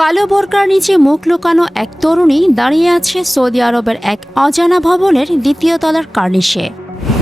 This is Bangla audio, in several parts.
কালো বোরকার নিচে মুখ লুকানো এক তরুণী দাঁড়িয়ে আছে সৌদি আরবের এক অজানা ভবনের দ্বিতীয় তলার কার্নিশে।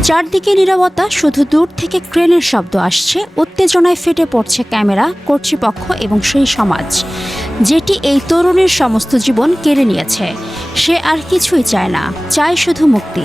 চারদিকে নীরবতা, শুধু দূর থেকে ক্রেনের শব্দ আসছে, উত্তেজনায় ফেটে পড়ছে ক্যামেরা, কর্তৃপক্ষ এবং সেই সমাজ। যেটি এই তরুণীর সমস্ত জীবন কেড়ে নিয়েছে। সে আর কিছুই চায় না, চায় শুধু মুক্তি।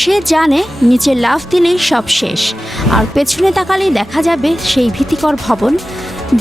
সে জানে নিচে লাফ দিলেই সব শেষ, আর পেছনে তাকালেই দেখা যাবে সেই ভীতিকর ভবন,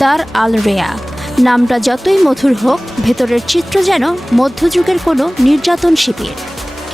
দার আল রেয়া নামটা যতই মধুর হোক, ভেতরের চিত্র যেন মধ্যযুগের কোনো নির্যাতন শিবির।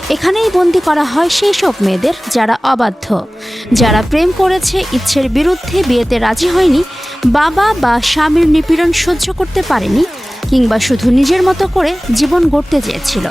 এখানেই বন্দি করা হয় সেই সব মেয়েদের যারা অবাধ্য। যারা প্রেম করেছে, ইচ্ছের বিরুদ্ধে বিয়েতে রাজি হয়নি, বাবা বা স্বামীর নিপীড়ন সহ্য করতে পারেনি কিংবা শুধু নিজের মতো করে জীবন গড়তে চেয়েছিল।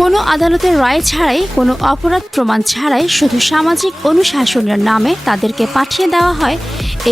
কোনো আদালতের রায় ছাড়াই, কোনো অপরাধ প্রমাণ ছাড়াই শুধু সামাজিক অনুশাসনের নামে তাদেরকে পাঠিয়ে দেওয়া হয়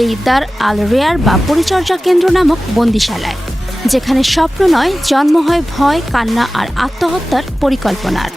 এই দার আল রেয়ার বা পরিচর্যা কেন্দ্র নামক বন্দিশালায়, যেখানে স্বপ্ন নয়, জন্ম হয় ভয়, কান্না আর আত্মহত্যার পরিকল্পনার।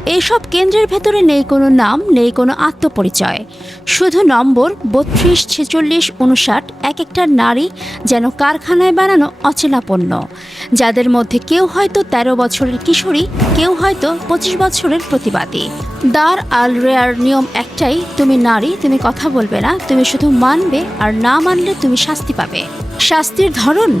এইসব কেন্দ্রের ভেতরে নেই কোনো নাম, নেই কোনো আত্মপরিচয়। শুধু নম্বর বত্রিশ ছেচল্লিশ উনষাট, এক একটা নারী যেন কারখানায় বানানো অচেনা পণ্য। যাদের মধ্যে কেউ হয়তো ১৩ বছরের কিশোরী, কেউ হয়তো পঁচিশ বছরের প্রতিবাদী। দার আল রেয়ার নিয়ম একটাই, তুমি নারী, তুমি কথা বলবে না, তুমি শুধু মানবে আর না মানলে তুমি শাস্তি পাবে। শাস্তির ধরন,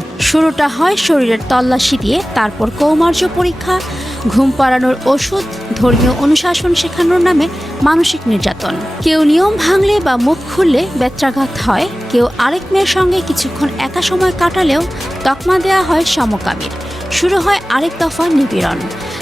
শুরুটা হয় শরীরের তল্লাশি দিয়ে, তারপর কৌমার্য পরীক্ষা ঘুম পাড়ানোর ওষুধ, ধর্মীয় অনুশাসন শেখানোর নামে মানসিক নির্যাতন। কেউ নিয়ম ভাঙলে বা মুখ খুললে ব্যত্রাঘাত হয়, কেউ আরেক মেয়ের সঙ্গে কিছুক্ষণ একা সময় কাটালেও তকমা দেওয়া হয় সমকামীর। শুরু হয় আরেক দফা নিপীড়ন।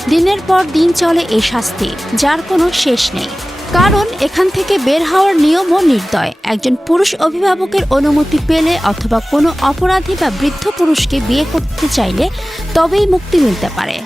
দিনের পর দিন চলে এই শাস্তি, যার কোনো শেষ নেই। কারণ এখান থেকে বের হওয়ার নিয়মও নির্দয়। একজন পুরুষ অভিভাবকের অনুমতি পেলে অথবা কোনো অপরাধী বা বৃদ্ধ পুরুষকে বিয়ে করতে চাইলে তবেই মুক্তি মিলতে পারে।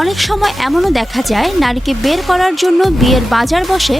অনেক সময় এমনও দেখা যায়, নারীকে বের করার জন্য বিয়ের বাজার বসে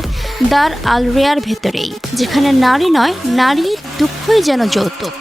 দার আল রেয়ার ভেতরেই, যেখানে নারী নয় নারীর দুঃখই যেন যৌতুক।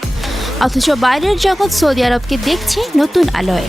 অথচ বাইরের জগৎ সৌদি আরবকে দেখছে নতুন আলোয়।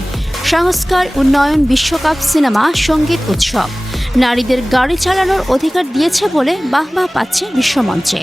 সংস্কার, উন্নয়ন, বিশ্বকাপ সিনেমা, সংগীত উৎসব। নারীদের গাড়ি চালানোর অধিকার দিয়েছে বলে বাহবাহ পাচ্ছে বিশ্বমঞ্চে।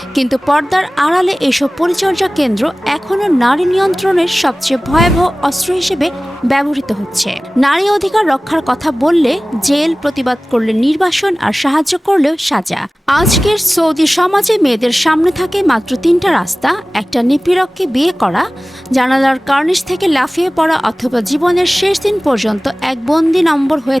কিন্তু পর্দার আড়ালে এসব পরিচর্যা কেন্দ্র এখনও নারী নিয়ন্ত্রণের সবচেয়ে ভয়াবহ অস্ত্র হিসেবে ব্যবহৃত হচ্ছে। নারী অধিকার রক্ষার কথা বললে জেল প্রতিবাদ করলে নির্বাসন আর সাহায্য করলেও সাজা। আজকের সৌদি সমাজে মেয়েদের সামনে থাকে মাত্র তিনটা রাস্তা, একটা নিপীড়ককে বিয়ে করা, জানালার কার্নিশ থেকে লাফিয়ে পড়া অথবা জীবনের শেষ দিন পর্যন্ত এক বন্দি নম্বর হয়ে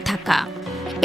থাকা।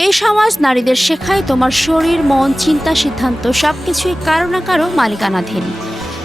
এই সমাজ নারীদের শেখায় তোমার শরীর, মন, চিন্তা, সিদ্ধান্ত সব কিছুই কারও না কারও মালিকানাধীন।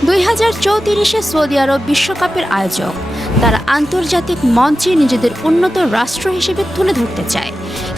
দুই হাজার চৌত্রিশে সৌদি আরব বিশ্বকাপের আয়োজক, তারা আন্তর্জাতিক মঞ্চে নিজেদের উন্নত রাষ্ট্র হিসেবে তুলে ধরতে চায়।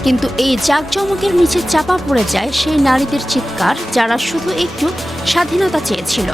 কিন্তু এই জাঁকজমকের নিচে চাপা পড়ে যায় সেই নারীদের চিৎকার, যারা শুধু একটু স্বাধীনতা চেয়েছিল।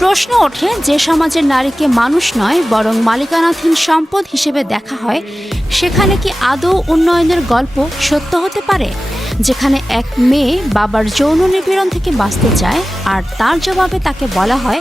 প্রশ্ন ওঠে, যে সমাজের নারীকে মানুষ নয়, বরং মালিকানাধীন সম্পদ হিসেবে দেখা হয়, সেখানে কি আদৌ উন্নয়নের গল্প সত্য হতে পারে? যেখানে এক মেয়ে বাবার যৌন নিপীড়ন থেকে বাঁচতে চায়, আর তার জবাবে তাকে বলা হয়,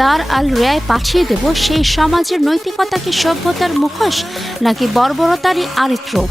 দার আল রেয়ায় পাঠিয়ে দেব, সেই সমাজের নৈতিকতাকে সভ্যতার মুখোশ, নাকি বর্বরতারই রূপ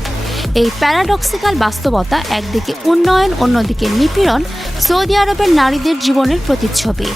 এই প্যারাডক্সিক্যাল বাস্তবতা একদিকে উন্নয়ন, অন্যদিকে নিপীড়ন, সৌদি আরবের নারীদের জীবনের প্রতিচ্ছবি।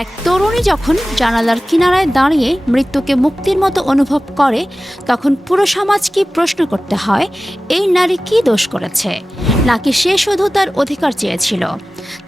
এক তরুণী যখন জানালার কিনারায় দাঁড়িয়ে মৃত্যুকে মুক্তির মতো অনুভব করে, তখন পুরো সমাজকে প্রশ্ন করতে হয়, এই নারী কি দোষ করেছে? নাকি সে শুধু তার অধিকার চেয়েছিল?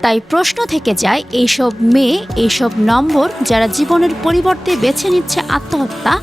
তাই প্রশ্ন থেকে যায়, এইসব মেয়ে, এইসব নম্বর যারা জীবনের পরিবর্তে বেছে নিচ্ছে আত্মহত্যা,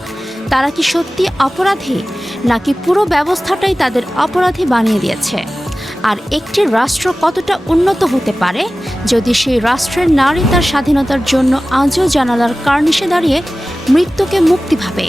তারা কি সত্যি অপরাধী? নাকি পুরো ব্যবস্থাটাই তাদের অপরাধী বানিয়ে দিয়েছে? আর একটি রাষ্ট্র কতটা উন্নত হতে পারে? যদি সেই রাষ্ট্রের নারী তার স্বাধীনতার জন্য আজও জানালার কার্নিশে দাঁড়িয়ে মৃত্যুকে মুক্তি ভাবে।